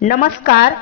नमस्कार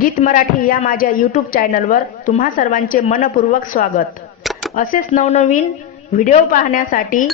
गीत मराठी या माझ्या यूट्यूब चॅनलवर तुम्हा सर्वांचे मनपूर्वक स्वागत. असेच नवनवीन व्हिडिओ पाहण्यासाठी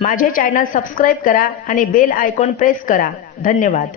माझे चॅनल सबस्क्राईब करा आणि बेल आयकॉन प्रेस करा. धन्यवाद.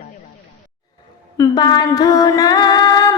बांधून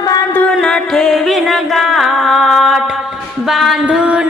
बांधून ठेवीन गाठ. बांधून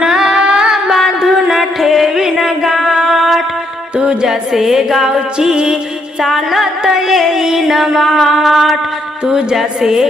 बांधून ठेवीन गाठ. तुझ्यासे गावची चालत येईन वाट. तुझ्या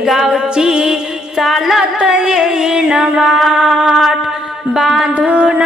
गावची चालत येईन वाट. बांधून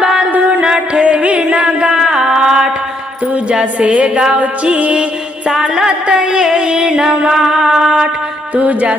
बांधून ठेवीन गाठ. तुझ्या गावची चालत येईन वाट. तुझ्या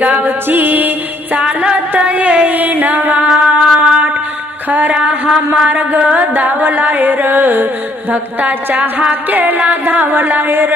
गावची चालत येईन वाट. खरा हा मार्ग दावलाय र. भक्ताच्या हाकेला धावलाय र.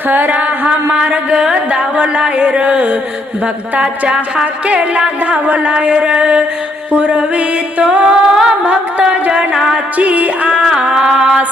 खरा हा मार्ग धावलाय र. भक्ताच्या हाकेला धावलाय र. पुरवी तो भक्त जनाची आस.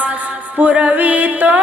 पुरवी तो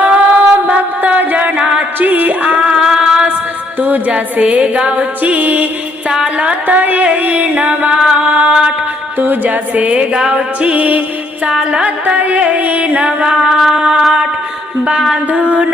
भक्त जनाची आस. तुझ्यासे गावची चालत येईन वाट. तुझ्यासे गावची चालत येईन वाट. बांधून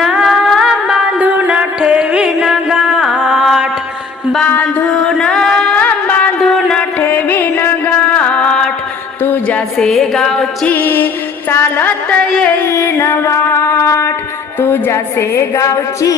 बांधून ठेवीन गाठ. बांधून बांधून ठेवीन गाठ. तुझ्या गावची चालत येईन वाट. तुझ्या गावची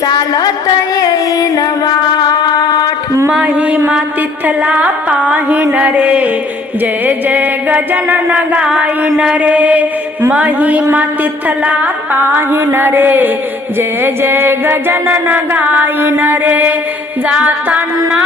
चालत येईन वाट. महिमा तिथला पाहिन रे. जय जय गजनन गाईन रे. महिमा तिथला पाहिन रे. जय जय गजनन गाईन रे. जाताना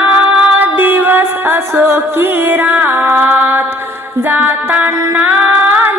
दिवस असो की रात. जाताना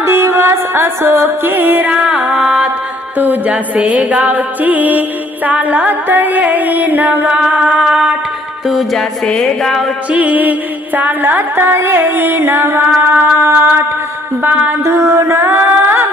दिवस असो की रात. तुझ्यासे गावची चालत येईन वाट. तुझ्यासे गावची चालत येईन वाट. बांधून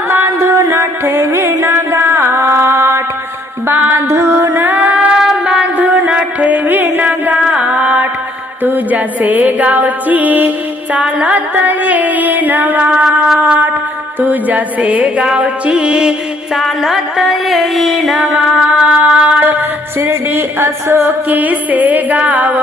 बांधून ठेवीन गाठ. बांधून बांधून ठेवीन गाठ. तुझ्यासे गावची चालत येईन वाट. तुझ्यासे गावची चालत येईन वाट. शिर्डी असो की से गाव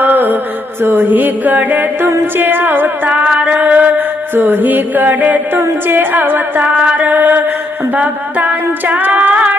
चोहीकडे तुमचे अवतार चोहीकडे तुमचे अवतार. भक्तांच्या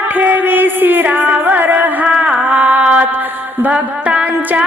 ठेवी शिरावर हात भक्तांच्या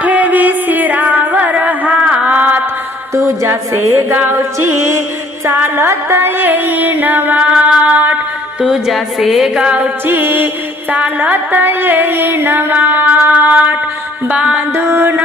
ठेवी शिरावर हात. तुझ्यासे गावची चालत येईन वाट तुझ्यासे गावची चालत येईन वाट बांधून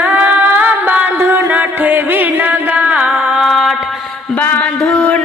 बांधून ठेवीन गाठ. बांधून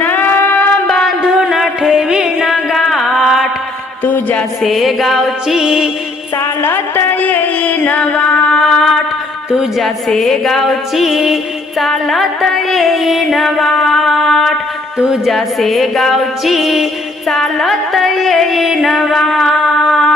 बांधून ठेवीन गाठ. तुझ्यासे गावची चालत येईन वाट तुझ्यासे गावची चालत येईन वाट तुझ्यासे गावची चालत येईन वाट